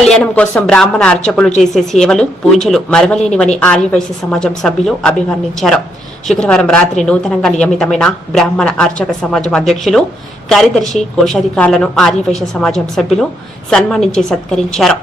కళ్యాణం కోసం బ్రాహ్మణ అర్చకులు చేసే సేవలు పూజలు మరవలేనివని ఆర్యవైశ్య సమాజం సభ్యులు అభివర్ణించారు. శుక్రవారం రాత్రి నూతనంగా నియమితమైన బ్రాహ్మణ అర్చక సమాజం అధ్యక్షులు కార్యదర్శి కోశాధికారులను ఆర్యవైశ్య సమాజం సభ్యులు సన్మానించి సత్కరించారు.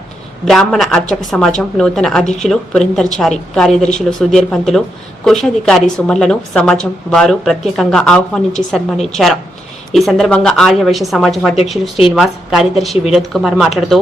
బ్రాహ్మణ అర్చక సమాజం నూతన అధ్యక్షులు పురంధర్చారి కార్యదర్శులు సుధీర్ పంతులు కోశాధికారి సుమన్లను సమాజం వారు ప్రత్యేకంగా ఆహ్వానించి సన్మానించారు. ఈ సందర్భంగా ఆర్యవైశ్య సమాజం అధ్యక్షులు శ్రీనివాస్ కార్యదర్శి వినోద్ కుమార్ మాట్లాడుతూ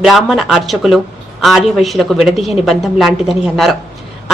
బ్రాహ్మణ అర్చకులు ఆర్యవైశ్యులకు విడదీయని బంధం లాంటిదని అన్నారు.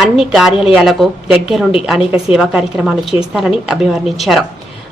అన్ని కార్యాలయాలకు దగ్గరుండి అనేక సేవా కార్యక్రమాలు చేస్తారని అభివర్ణించారు.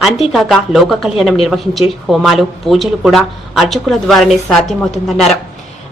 అంతేకాక లోక కళ్యాణం నిర్వహించే హోమాలు పూజలు కూడా అర్చకుల ద్వారానే సాధ్యమవుతుందన్నారు.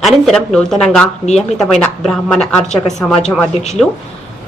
అనంతరం నూతనంగా నియమితమైన బ్రాహ్మణ అర్చక సమాజం అధ్యక్షులు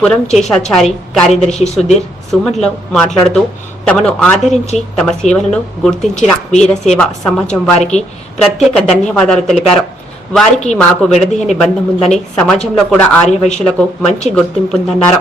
పురం చేశాచారి కార్యదర్శి సుధీర్ సుమన్లో మాట్లాడుతూ తమను ఆదరించి తమ సేవలను గుర్తించిన వీరసేవ సమాజం వారికి ప్రత్యేక ధన్యవాదాలు తెలిపారు. వారికి మాకు విడదీయని బంధం ఉందని సమాజంలో కూడా ఆర్యవైశ్యులకు మంచి గుర్తింపుందన్నారు.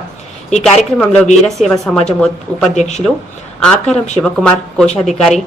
ఈ కార్యక్రమంలో వీరసేవ సమాజం ఉపాధ్యక్షులు ఆకారం శివకుమార్ కోశాధికారి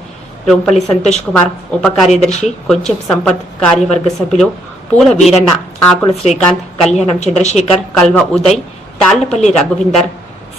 రూంపల్లి సంతోష్ కుమార్ ఉప కార్యదర్శి కొంచెం సంపత్ కార్యవర్గ సభ్యులు పూల వీరన్న ఆకుల శ్రీకాంత్ కళ్యాణం చంద్రశేఖర్ కల్వ ఉదయ్ తాళ్ళపల్లి రఘువిందర్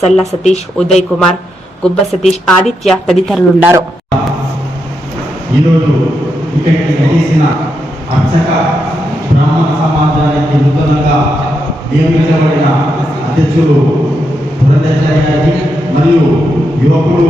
సల్ల సతీష్ ఉదయ్ కుమార్ గుబ్బ సతీష్ ఆదిత్య తదితరులున్నారు. ఈరోజు ఇక్కడికి అర్చక బ్రాహ్మణ సమాజానికి నూతనంగా నియమించబడిన అధ్యక్షులు పురంధేశ్వరి గారికి మరియు యువకుడు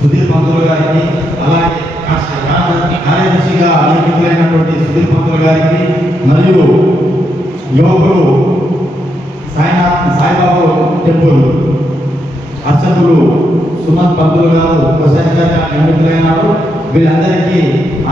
సుధీర్ పంతులు గారికి అలాగే కార్యదర్శిగా నియమితులైనటువంటి సుధీర్ పంతులు గారికి మరియు యువకుడు సాయినాథ్ సాయిబాబు టెంపుల్ అర్చకులు సుమన్ పంతులు గారు ప్రశాంత్ గారు నియమితులైనారు. వీళ్ళందరికీ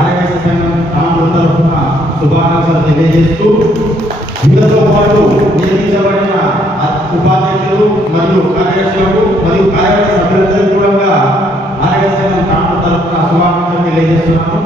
ఆరోగ్య సంఘం రామపుర తరఫున శుభాకాంక్షలు తెలియజేస్తూ వీళ్ళతో పాటు నియమించబడిన ఉపాధ్యక్షులు మరియు కార్యదర్శులకు మరియు కార్యవర్గ సభ్యులందరికీ కూడా ఆరోగ్య సంఘం రామపుర తరఫున శుభాకాంక్షలు తెలియజేస్తున్నాను.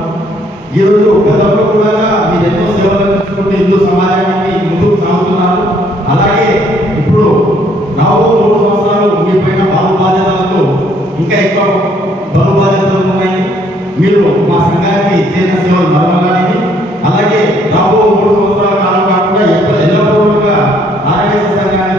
ఈరోజు గతంలో కూడా మీరు ఎన్నో సేవలు తీసుకుంటూ హిందూ సమాజానికి ముందుకు సాగుతున్నారు. అలాగే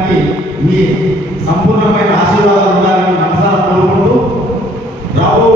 సంఘానికి మీ సంపూర్ణమైన ఆశీర్వాదాలు ఉండాలని మనసారా కోరుకుంటూ రాబో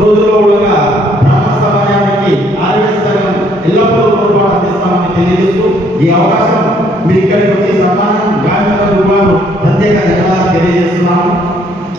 రోజుల్లో కూడా బ్రాహ్మణ సమాజానికి ఆరోగ్య సంఘం ఎల్లప్పుడూ తోడ్పాటు అందిస్తామని తెలియజేస్తూ ఈ అవకాశం మీరు ఇక్కడికి వచ్చి సన్మానం గాంధీ రూపాయలు ప్రత్యేక ధన్యవాదాలు తెలియజేస్తున్నాము.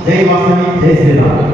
జై వాసవి జై శ్రీరామ్.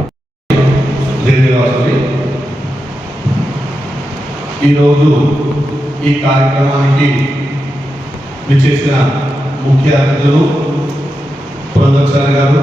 ఈరోజు ఈ కార్యక్రమానికి విచ్చేసిన ముఖ్య అతిథులు పురంధర్ గారు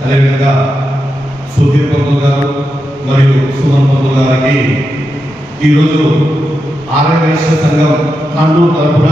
అదేవిధంగా సుధీర్ పంతులు గారు మరియు సుమన్ పంతులు గారికి ఈరోజు ఆర్యవైశ్య సంఘం తాండూరు తరపున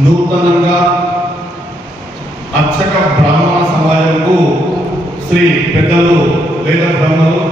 నూతనంగా అర్చక బ్రాహ్మణ సమాజంకు శ్రీ పెద్దలు వేద బ్రహ్మలు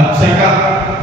అర్చక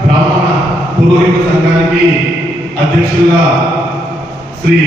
బ్రాహ్మణ పురోహిత సంఘానికి అధ్యక్షులుగా శ్రీ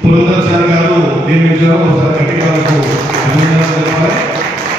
పురంధర్ గారు నియమించారు ఒకసారి గట్టిగా వారికి అభినందనలు తెలపాలి.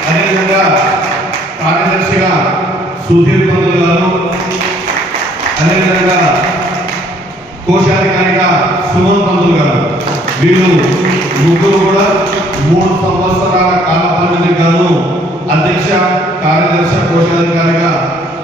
అదేవిధంగా కార్యదర్శిగా సుధీర్ పంతులు గారు అదేవిధంగా కోశాధికారిగా సుమన్ పంతులు గారు వీళ్ళు ముగ్గురు కూడా మూడు సంవత్సరాల కాల పరిమితి గాను అధ్యక్ష కార్యదర్శి కోశాధికారిగా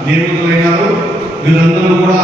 నియమితులైనారు వీళ్ళందరూ కూడా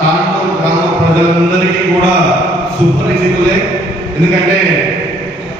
తాండూరు గ్రామ ప్రజలందరికీ కూడా సుపరిచితులే ఎందుకంటే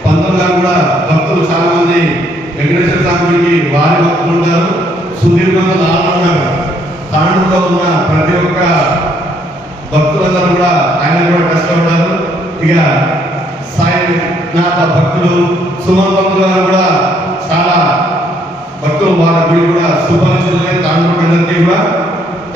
పంతులు గారు కూడా భక్తులు చాలా మంది వెంకటేశ్వర స్వామికి వారి భక్తులు ఉంటారు. సుదీర్ఘంగా పంతులు తాండూరులో ఉన్న ప్రతి ఒక్క భక్తులందరూ కూడా ఆయన కూడా కష్టపడ్డారు ఇక సాయి నాథ భక్తులు సుమన్ భక్తులు గారు కూడా చాలా భక్తులు వారి గుడి కూడా సుపరిచితులే తాండూరు కూడా.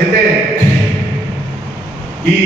అయితే ఈ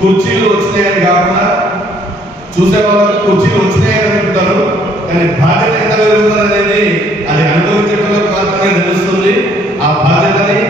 కుర్చీలు వచ్చినాయని కాకుండా చూసే వాళ్ళకి కుర్చీలు వచ్చినాయని అనుకుంటారు కానీ బాధ్యత ఎంత పెరుగుతుంది అది అనుభవించడంలో మాత్రమే తెలుస్తుంది. ఆ బాధ్యతని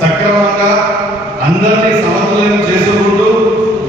సక్రమంగా అందరినీ సమతుల్యం చేసుకుంటూ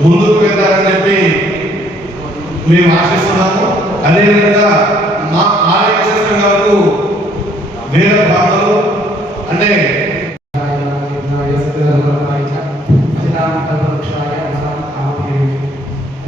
ముందుకు వెళ్తారని చెప్పి మేము ఆశిస్తున్నాము. అదేవిధంగా మా ఆరోగ్య సంఘాలకు వేరే భాగంలో అంటే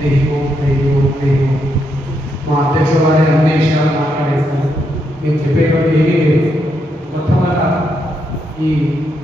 ಅಯ್ಯೋ ಅಯ್ಯೋ ಅಯ್ಯೋ మా అధ్యక్షులనే అన్ని విషయాలు మాట్లాడేస్తాను నేను చెప్పేటువంటి ఏమీ లేదు మొట్టమొదట ఈ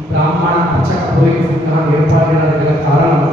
బ్రాహ్మణ అర్చక పూజ సంఘం ఏర్పాటు చేయడానికి గల కారణం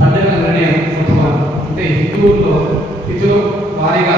పండుగల నిర్ణయం మొట్టమొదటి అంటే హిందువుల్లో హిందువు వారిగా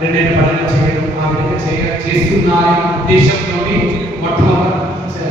నిర్ణయం పండుగ చేయడం ఆ విధంగా చేయ చేస్తున్నారని ఉద్దేశంలోని మొట్టమొదటి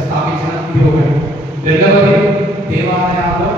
స్థాపించిన ఇది ఒకటి రెండవది దేవాలయాల్లో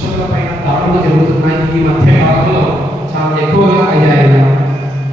పక్షుల పైన దాడులు జరుగుతున్నాయి. ఈ మధ్య కాలంలో చాలా ఎక్కువగా అయ్యాయి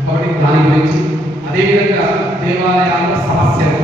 కాబట్టి దాని గురించి. అదేవిధంగా దేవాలయాల సమస్యలు.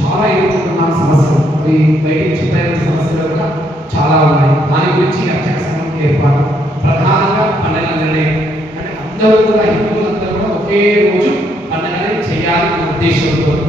చాలా ఎదుర్కొంటున్న సమస్యలు. అవి బయటికి చెప్పిన సమస్యలు కూడా చాలా ఉన్నాయి. దాని గురించి అర్చక సంఘం ఏర్పాటు. ప్రధానంగా పండుగ నిర్ణయం అంటే అందరూ కూడా హిందువులందరూ కూడా ఒకే రోజు పండుగనే చేయాలి అన్న ఉద్దేశంతో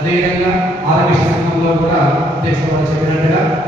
అదేవిధంగా ఆరోగ్య సంఘంలో కూడా ఉద్దేశం చెప్పినట్టుగా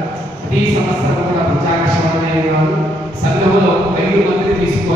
ప్రతి సంవత్సరం కూడా పంచాకర్షణ కాదు. సంఘంలో ఐదు మందిని తీసుకో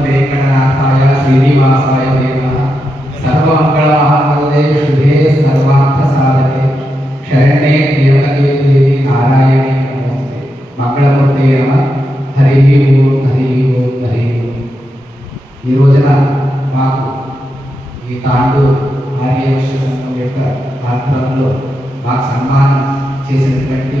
చేసినటువంటి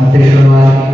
అధ్యక్షుల వారికి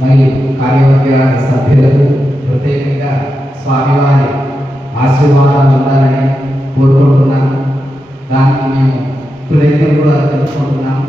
మరియు కార్యవర్గాల సభ్యులకు ప్రత్యేకంగా స్వామివారి ఆశీర్వాదాలు ఉండాలని కోరుకుంటున్నాను దానికి మేము కృతజ్ఞతలు కూడా తెలుసుకుంటున్నాము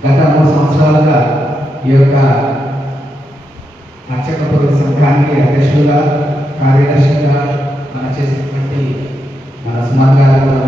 గత మూడు సంవత్సరాలుగా ఈ యొక్క అర్చక పురుష సంఘానికి అధ్యక్షులుగా కార్యదర్శిగా మన చేసినటువంటి మన సుమార్ గారు కూడా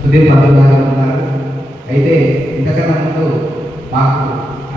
సుధీర్ భద్ర గారు ఇంతకన్నా ముందు మాకు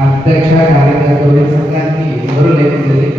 అధ్యక్ష కార్యదర్శి సంఘానికి ఎవరు లేకుండేది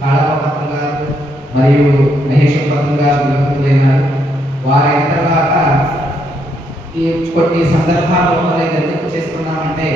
కాళపత్రం గారు మరియు మహేష్ పత్రం గారు నియమితులైనారు వారైన తర్వాత ఈ కొన్ని సందర్భాల్లో మనం ఎందుకు చేసుకున్నామంటే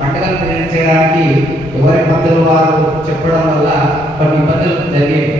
పండుగలు నిర్ణయించడానికి ఎవరి పద్ధతులు వారు చెప్పడం వల్ల కొన్ని ఇబ్బందులు జరిగేవి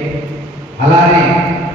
అలానే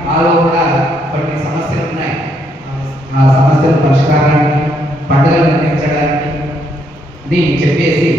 మాలో కూడా కొన్ని సమస్యలు ఉన్నాయి. ఆ సమస్యల పరిష్కారానికి పండుగలు అని చెప్పేసి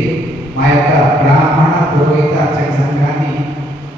మా యొక్క బ్రాహ్మణ పురోహిత అర్చక సంఘాన్ని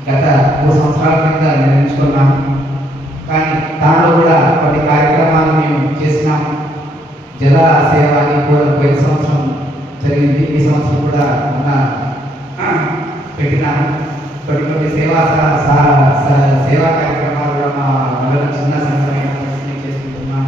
గత మూడు సంవత్సరాల కింద నిర్మించుకున్నాం. కానీ దానిలో కూడా కొన్ని కార్యక్రమాలు మేము చేసినాం. జల సేవ అని కూడా పోయిన సంవత్సరం జరిగింది. ఈ సంవత్సరం కూడా మొన్న పెట్టినాము. కొన్ని కొన్ని సేవా సేవా కార్యక్రమాలు కూడా మా మండలం చిన్న సంఘమైన చేసుకుంటున్నాం.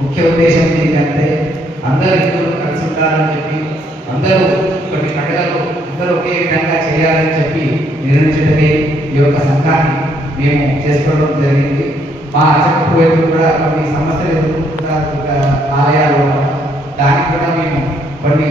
ముఖ్య ఉద్దేశం ఏంటంటే అందరూ హిందువులు కలిసి ఉండాలని చెప్పి అందరూ కొన్ని పండుగలు అందరూ ఒకే విధంగా చేయాలని చెప్పి నిర్ణయించడమే ఈ యొక్క సంఘాన్ని మేము చేసుకోవడం జరిగింది. మా అర్చక కూడా కొన్ని సమస్యలు ఎదుర్కొంటున్నారు ఆలయాలు దానికి కూడా మేము కొన్ని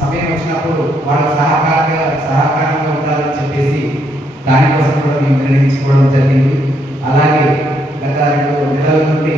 సమయం వచ్చినప్పుడు వాళ్ళ సహకారంగా సహకారంగా ఉండాలని చెప్పేసి దానికోసం కూడా మేము నిర్ణయించుకోవడం జరిగింది. అలాగే గత రెండు నెలల నుండి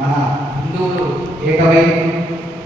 మన హిందువులు ఏకమై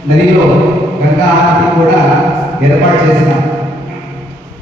నదిలో గంగా ఆరతి కూడా ఏర్పాటు చేసిన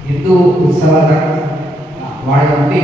హిందూ ఉత్సవాల వాళ్ళు ఉండి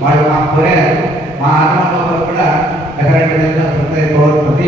వాళ్ళు మా కోరారు. మా ఆగమంలో కూడా గత రెండు నెలల ప్రతి పౌ- ప్రతి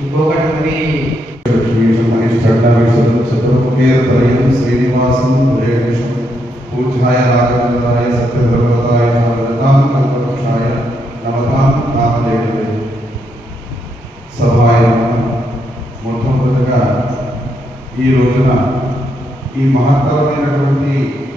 ఈ నది శ్రీనివాసం పూజాయ పూజ్యాయ రాఘవేంద్రాయ సత్యభగవతాయ నమతాం కల్పవృక్షాయ నమతాం ఈ రోజున ఈ మహత్తరమైనటువంటి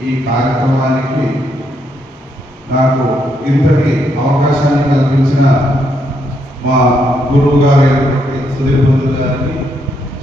ఈ కార్యక్రమానికి నాకు ఇంతటి అవకాశాన్ని కల్పించిన మా గురువు గారైనటువంటి సుధీర్ బంధు గారికి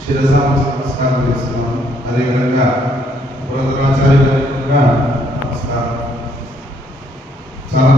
శిరసా నమస్కారం చేస్తున్నాను. అదేవిధంగా పురంధరాచార్య గారికి కూడా నమస్కారం. చాలా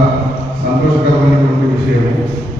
సంతోషకరమైనటువంటి విషయం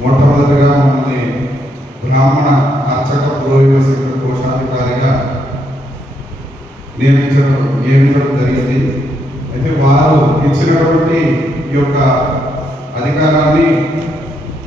మొట్టమొదటిగా మమ్మల్ని బ్రాహ్మణ అర్చక పురోహిత సాధికారిగా నియమించడం నియమించడం జరిగింది. అయితే వారు ఇచ్చినటువంటి ఈ యొక్క అధికారాన్ని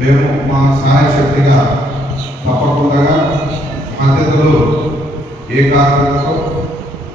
మేము మా సహాయ శక్తిగా తప్పకుండా బాధ్యతలు ఏకాగ్రతతో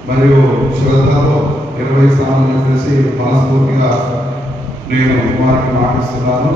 మరియు శ్రద్ధతో నిర్వహిస్తామని చెప్పేసి మనస్ఫూర్తిగా నేను వారికి మాటిస్తున్నాను.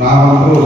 నా వంతు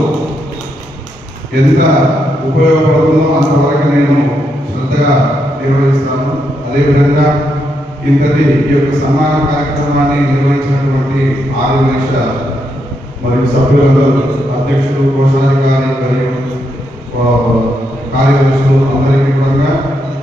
ఎంత ఉపయోగపడుతుందో అంతవరకు నేను శ్రద్ధగా నిర్వహిస్తాను అదేవిధంగా ఇంతటి ఈ యొక్క సన్మాన కార్యక్రమాన్ని నిర్వహించినటువంటి ఆర్యవేశ మరియు సభ్యులందరూ అధ్యక్షులు కోశాధికారి మరియు ఆ, కార్యదర్శులు అందరికీ కూడా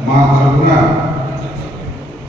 మా తరఫున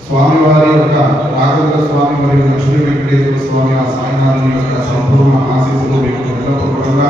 స్వామివారి యొక్క రాఘవేంద్ర స్వామి మరియు లక్ష్మీ వెంకటేశ్వర స్వామి ఆ సాయినాథుని యొక్క సంపూర్ణ ఆశీస్సులు మీకు ఎల్లపూర్వకంగా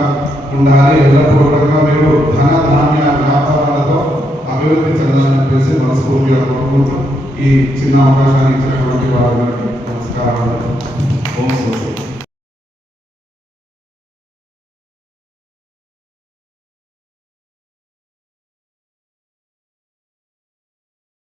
ఉండాలి. ఎల్లపూర్వకంగా మీరు ధన ధాన్య వ్యాపారాలతో అభివృద్ధి చెందాలని చెప్పేసి మనస్ఫూర్తిగా కోరుకుంటూ ఈ చిన్న అవకాశాన్ని ఇచ్చినటువంటి వారికి నమస్కారాలు ఓం స్వస్తి